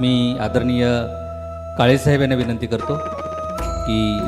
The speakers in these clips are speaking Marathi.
मी आदरणीय काळेसाहेब यांना विनंती करतो की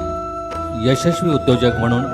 यशस्वी उद्योजक म्हणून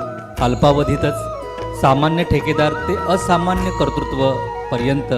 अल्पावधीतच सामान्य ठेकेदार ते असामान्य कर्तृत्वपर्यंत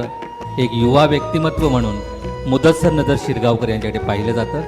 एक युवा व्यक्तिमत्व म्हणून मुदस्सर नजर शिरगावकर यांच्याकडे पाहिलं जातं.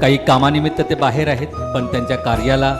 काही कामानिमित्त ते बाहेर आहेत पण त्यांच्या कार्याला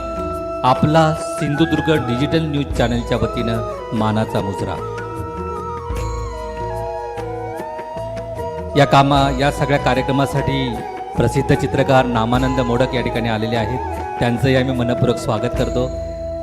आपला सिंधुदुर्ग डिजिटल न्यूज चॅनलच्या वतीनं मानाचा मुजरा. या कामा या सगळ्या कार्यक्रमासाठी प्रसिद्ध चित्रकार नामानंद मोडक या ठिकाणी आलेले आहेत. त्यांचंही आम्ही मनपूर्वक स्वागत करतो.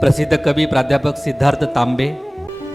प्रसिद्ध कवी प्राध्यापक सिद्धार्थ तांबे.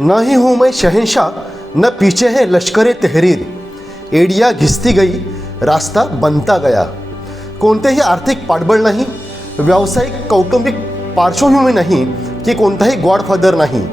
नाही हूं मैं शहनशाह न पीछे है लश्कर तहरीर. एडिया घिसती गई रास्ता बनता गया. कोणतेही आर्थिक पाठबळ नाही व्यावसायिक कौटुंबिक पार्श्वभूमी नाही की कोणताही गॉडफादर नाही.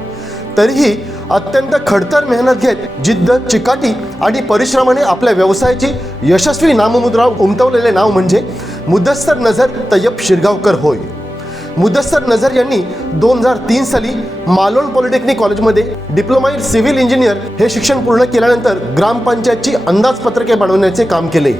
तरीही अत्यंत खडतर मेहनत घेत जिद्द चिकाटी आणि परिश्रमाने आपल्या व्यवसायाची यशस्वी नाममुद्रा उमटवलेले नाव म्हणजे मुदस्सर नझर तय्यब शिरगावकर होय. मुदस्सर नझर यांनी दोन हजार तीन साली मालोन पॉलिटेक्निक कॉलेजमध्ये डिप्लोमा इन सिव्हिल इंजिनियर हे शिक्षण पूर्ण केल्यानंतर ग्रामपंचायतची अंदाजपत्रके बनवण्याचे काम केले.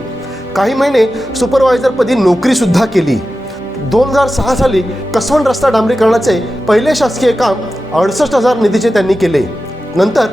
काही महिने सुपरवायझरपदी नोकरीसुद्धा केली. दोन हजार सहा साली कसवण रस्ता डांबरीकरणाचे पहिले शासकीय काम अडसष्ट हजार निधीचे त्यांनी केले. नंतर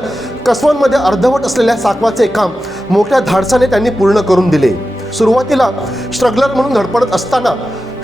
कसवांमध्ये अर्धवट असलेल्या साकवाचे काम मोठ्या धाडसाने त्यांनी पूर्ण करून दिले. सुरुवातीला स्ट्रगलर म्हणून धडपडत असताना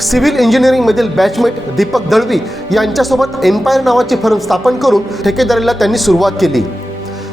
सिव्हिल इंजिनिअरिंगमधील बॅचमेट दीपक दळवी यांच्यासोबत एम्पायर नावाची फर्म स्थापन करून ठेकेदारीला त्यांनी सुरुवात केली.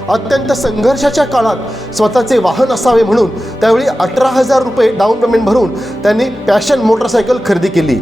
अत्यंत संघर्षाच्या काळात स्वतःचे वाहन असावे म्हणून त्यावेळी अठरा हजार रुपये डाऊन पेमेंट भरून त्यांनी पॅशन मोटरसायकल खरेदी केली.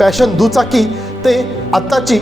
पॅशन दुचाकी ते आत्ताची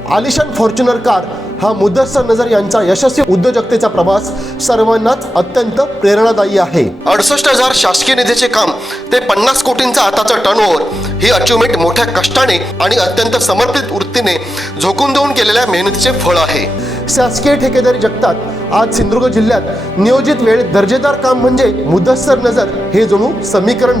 आलिशान फॉर्च्युनर कार हा मुदस्सर नजर यांचा यशस्वी उद्योजकतेचा प्रवास सर्वांनाच अत्यंत प्रेरणादायी आहे. अडुसष्ट हजार शासकीय निधीचे काम ते पन्नास कोटींचा आताचा टर्नओव्हर ही अचिव्हमेंट मोठ्या कष्टाने आणि अत्यंत समर्पित वृत्तीने झोकून देऊन केलेल्या मेहनतीचे फळ आहे. शासकीय ठेकेदारी जगतात. आज सिंधुदुर्ग जिल्ह्यात नियोजित वेळेत दर्जेदार काम म्हणजे मुदस्सर नजर हे जणू समीकरण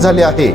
झाले आहे.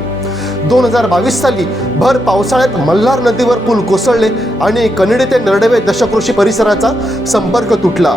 दोन हजार बावीस साली भर पावसाळ्यात मल्हार नदीवर पूल कोसळले आणि कन्नडी ते नरडवे दशकृषी परिसराचा संपर्क तुटला.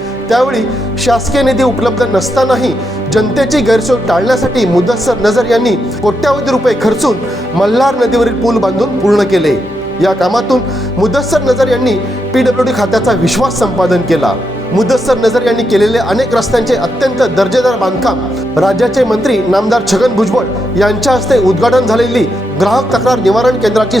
त्यावेळी शासकीय निधी उपलब्ध नसतानाही जनतेची गैरसोय टाळण्यासाठी मुदस्सर नजर यांनी कोट्यावधी रुपये खर्चून मल्हार नदीवरील पूल बांधून पूर्ण केले. या कामातून मुदस्सर नजर यांनी पी डब्ल्यू डी खात्याचा विश्वास संपादन केला. मुदस्सर नजर यांनी केलेले अनेक रस्त्यांचे अत्यंत दर्जेदार बांधकाम. राज्याचे मंत्री नामदार छगन भुजबळ यांच्या हस्ते उद्घाटन झालेली ग्राहक तक्रार निवारण केंद्राची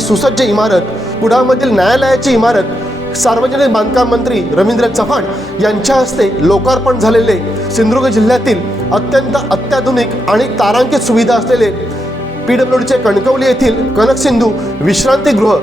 सुसज्ज इमारत कुडामधील न्यायालयाची इमारत सार्वजनिक बांधकाम मंत्री रवींद्र चव्हाण यांच्या हस्ते लोकार्पण झालेले सिंधुदुर्ग जिल्ह्यातील अत्यंत अत्याधुनिक आणि तारांकित सुविधा असलेले पी कणकवली येथील कनक सिंधू विश्रांतीगृह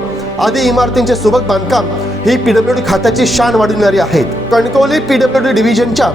आदी इमारतींचे सोबत बांधकाम ही पी डब्ल्यू डी खात्याची शान वाढविणारी आहेत. कणकवली पी डब्ल्यू डी डिव्हिजनच्या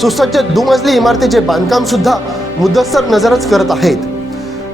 सुसज्ज दुमजली इमारतीचे बांधकाम सुद्धा मुदस्सर नजरच करत आहेत.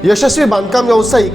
यशस्वी बांधकाम व्यावसायिक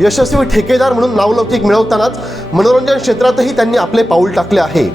यशस्वी ठेकेदार म्हणून नावलौकिक मिळवतानाच मनोरंजन क्षेत्रातही त्यांनी आपले पाऊल टाकले आहे.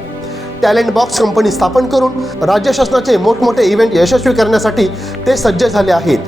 टॅलेंट बॉक्स कंपनी स्थापन करून राज्य शासनाचे मोठमोठे इव्हेंट यशस्वी करण्यासाठी ते सज्ज झाले आहेत.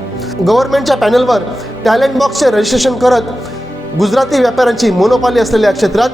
गव्हर्नमेंटच्या पॅनलवर टॅलेंट बॉक्सचे रजिस्ट्रेशन करत गुजराती व्यापाऱ्यांची मोनोपाली असलेल्या क्षेत्रात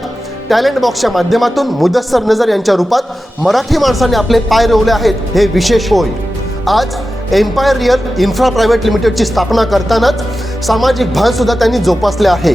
टॅलेंट बॉक्सच्या माध्यमातून मुदस्सर नजर यांच्या रूपात मराठी माणसाने आपले पाय रोवले आहेत हे विशेष होय. आज एम्पायर रिअल इन्फ्रा प्रायव्हेट लिमिटेडची स्थापना करतानाच सामाजिक भान सुद्धा त्यांनी जोपासले आहे.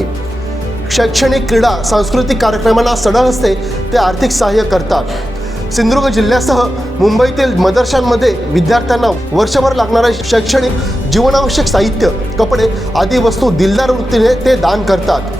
शैक्षणिक क्रीडा सांस्कृतिक कार्यक्रमांना सडळ हस्ते ते आर्थिक सहाय्य करतात. सिंधुदुर्ग जिल्ह्यासह मुंबईतील मदरशांमध्ये विद्यार्थ्यांना वर्षभर लागणारे शैक्षणिक जीवनावश्यक साहित्य कपडे आदी वस्तू दिलदार वृत्तीने ते दान करतात.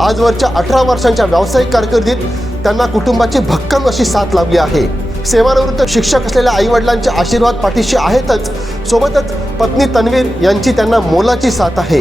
आजवरच्या अठरा वर्षांच्या व्यावसायिक कारकिर्दीत त्यांना कुटुंबाची भक्कम अशी साथ लाभली आहे. सेवानिवृत्त शिक्षक असलेल्या आईवडिलांचे आशीर्वाद पाठीशी आहेतच. सोबतच पत्नी तन्वीर यांची त्यांना मोलाची साथ आहे.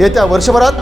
येत्या वर्षभरात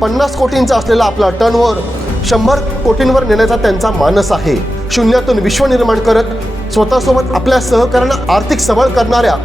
पन्नास कोटींचा असलेला आपला टर्नओव्हर शंभर कोटींवर नेण्याचा त्यांचा मानस आहे. शून्यातून विश्व निर्माण करत स्वतःसोबत आपल्या सहकार्यांना आर्थिक सबळ करणाऱ्या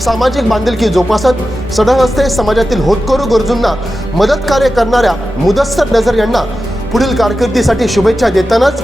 सामाजिक बांधिलकी जोपासत सडळ हस्ते समाजातील होतकरू गरजूंना मदत कार्य करणाऱ्या मुदस्सर नजर यांना पुढील कारकिर्दीसाठी शुभेच्छा देतानाच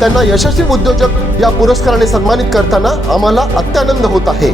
त्यांना यशस्वी उद्योजक या पुरस्काराने सन्मानित करताना आम्हाला अत्यानंद होत आहे.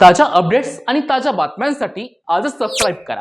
ताज्या अपडेट्स आणि ताज्या बातम्यांसाठी आजच सबस्क्राईब करा.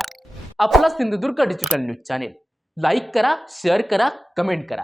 आपला Sindhudurg digital news channel like करा शेअर करा कमेंट करा.